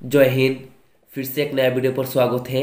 जय हिंद। फिर से एक नया वीडियो पर स्वागत है।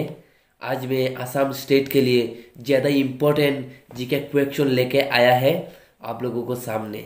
आज मैं असम स्टेट के लिए ज़्यादा इम्पोर्टेंट जी जीके क्वेश्चन लेके आया है आप लोगों को सामने।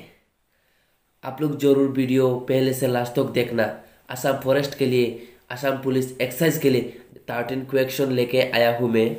आप लोग ज़रूर वीडियो पहले से लास्ट तक देखना। असम फॉरेस्ट के लिए असम पुलिस एक्साइज के लिए थर्टीन क्वेश्चन लेके आया हूँ मैं।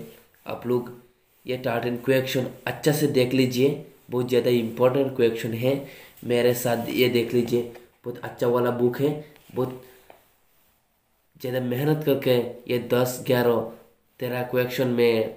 आप लोग ये थर्टीन क्वेश्चन अच्छा से देख लीजिए। बहुत ज़्यादा इम्पोर्टेंट क्वेश्चन है। मेरे साथ ये देख लीजिए। बहुत अच्छा वाला बुक है। बहुत ज़्यादा मेहनत करके ये दस ग्यारह तेरह क्वेश्चन में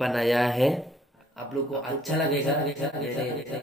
बनाया है आप लोग को अच्छा लगेगा मेरे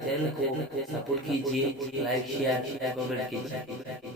चैनल को सपोर्ट कीजिए लाइक शेयर कमेंट कीजिए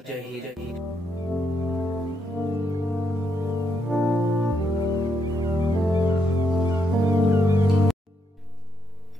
जय हिंद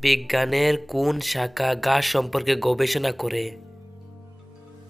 বিজ্ঞানের কোন শাখা গাছ সম্পর্কে গবেষণা করে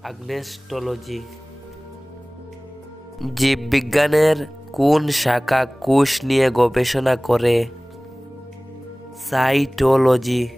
আগ্নেস্টোলজি জীববিজ্ঞানের কোন শাখা কোষ নিয়ে গবেষণা করে? সাইটোলজি।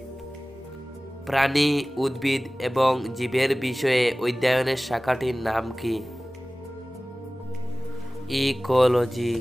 প্রাণী, উদ্ভিদ এবং জীবের বিষয়ে অধ্যয়নের শাখাটির নাম কি? ইকোলজি।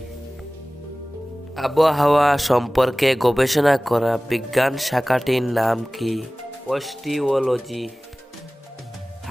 আবহাওয়া সম্পর্কে গবেষণা করা বিজ্ঞান শাখাটির নাম কি? অস্টিওলজি।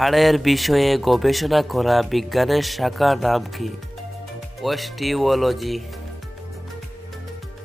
হাড়ের বিষয়ে গবেষণা করা বিজ্ঞানের শাখার নাম কি? অস্টিওলজি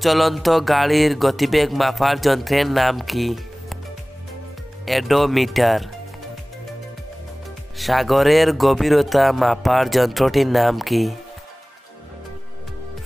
চলন্ত গাড়ির গতিবেগ মাপার যন্ত্রের নাম কি? এডোমিটার সাগরের গভীরতা মাপার যন্ত্রটির নাম কি?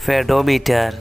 ফেডোমিটার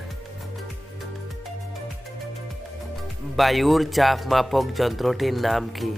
বায়ুর চাপ মাপক যন্ত্রটির নাম কি?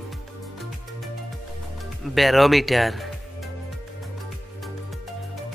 ব্যারোমিটার।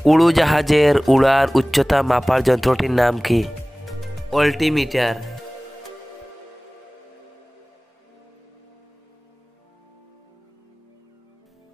উড়োজাহাজের উড়ার উচ্চতা মাপার যন্ত্রটির নাম কি? অল্টিমিটার।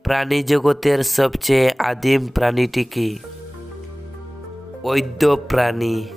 প্রাণী জগতের সবচেয়ে আদিম প্রাণীটি কি? বৈদ্য প্রাণী।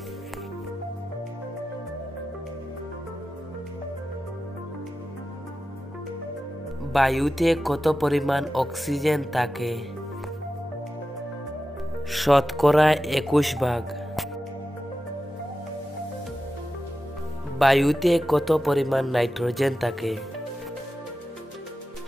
বায়ুতে কত পরিমাণ অক্সিজেন থাকে? শতকরা একুশ ভাগ। বায়ুতে কত পরিমাণ নাইট্রোজেন থাকে?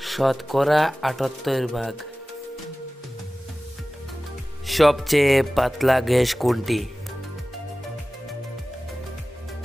শতকরা আটাত্তর ভাগ। সবচেয়ে পাতলা গ্যাস কোনটি?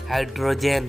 Hydrogen.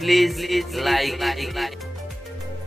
Please, please like, like, like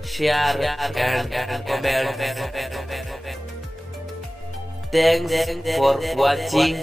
share, and, and comment. Thanks for watching.